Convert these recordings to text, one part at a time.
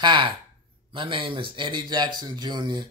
Hi, my name is Eddie Jackson Jr.,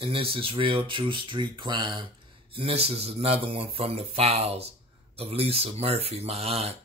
and this is Real True Street Crime. And this is another one from the files of Lisa Murphy, my aunt,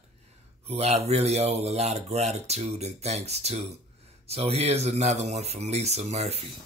who I really owe a lot of gratitude and thanks to. So here's another one from Lisa Murphy.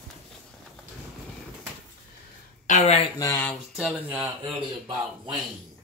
All right, now I was telling y'all earlier about Wayne.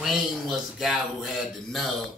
Wayne was the guy who had the nub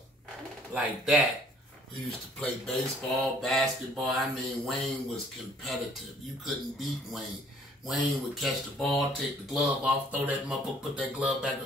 like that we used to play baseball, basketball. I mean, Wayne was competitive. You couldn't beat Wayne. Wayne would catch the ball, take the glove off, throw that up, put that glove back.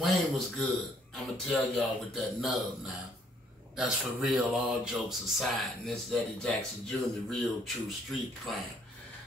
Wayne was good. I'm gonna tell y'all with that nub now. That's for real, all jokes aside. And this is Eddie Jackson Jr., real true street crime.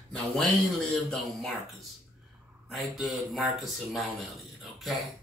Now, Wayne lived on Marcus, right there at Marcus and Mount Elliott, okay?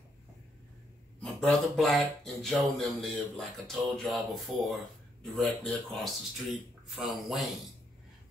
My brother Black and Joe and them lived, like I told y'all before, directly across the street from Wayne.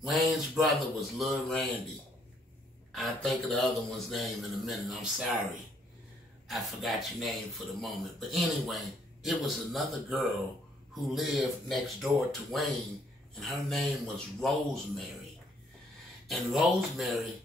Wayne's brother was Lil Randy. I'll think of the other one's name in a minute. I'm sorry. I forgot your name for the moment. But anyway, it was another girl who lived next door to Wayne, and her name was Rosemary. And Rosemary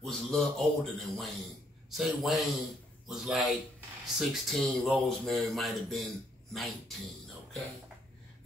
was a little older than Wayne. Say Wayne was like 16, Rosemary might have been 19, okay?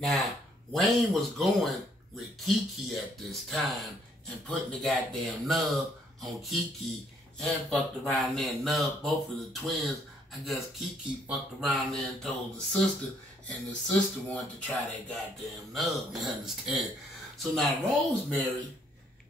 Now, Wayne was going with Kiki at this time and putting the goddamn nub on Kiki and fucked around there and nubbed both of the twins. I guess Kiki fucked around there and told the sister, and the sister wanted to try that goddamn nub, you understand? So now Rosemary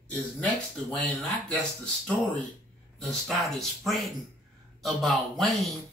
is next to Wayne, and I guess the story that started spreading about Wayne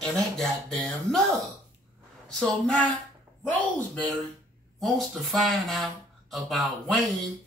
and that goddamn nub. So now Rosemary wants to find out about Wayne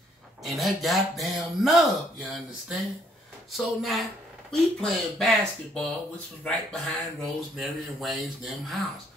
and that goddamn nub, you understand? So now we playing basketball, which was right behind Rosemary and Wayne's them house.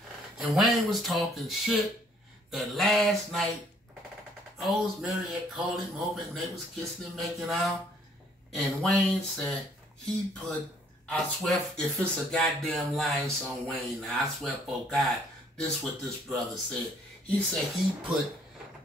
And Wayne was talking shit that last night Rosemary had called him over and they was kissing and making out. And Wayne said he put I swear, if it's a goddamn lying song, Wayne, I swear for God, this what this brother said. He said he put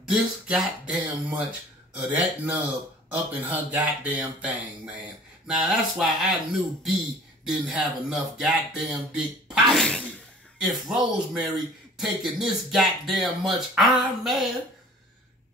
this goddamn much of that nub up in her goddamn thing, man. Now that's why I knew D didn't have enough goddamn dick possibly. if Rosemary taking this goddamn much arm, man,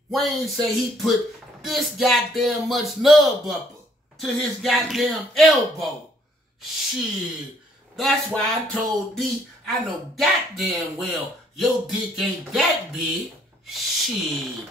Wayne said he put this goddamn much nub up to his goddamn elbow. Shit. That's why I told D, I know goddamn well your dick ain't that big. Shit.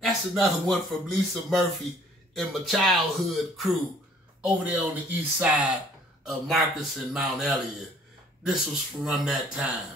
That's another one from Lisa Murphy and my childhood crew over there on the east side of Marcus and Mount Elliott. This was from that time.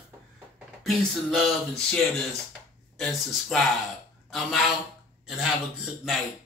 Peace and love and share this and subscribe. I'm out and have a good night.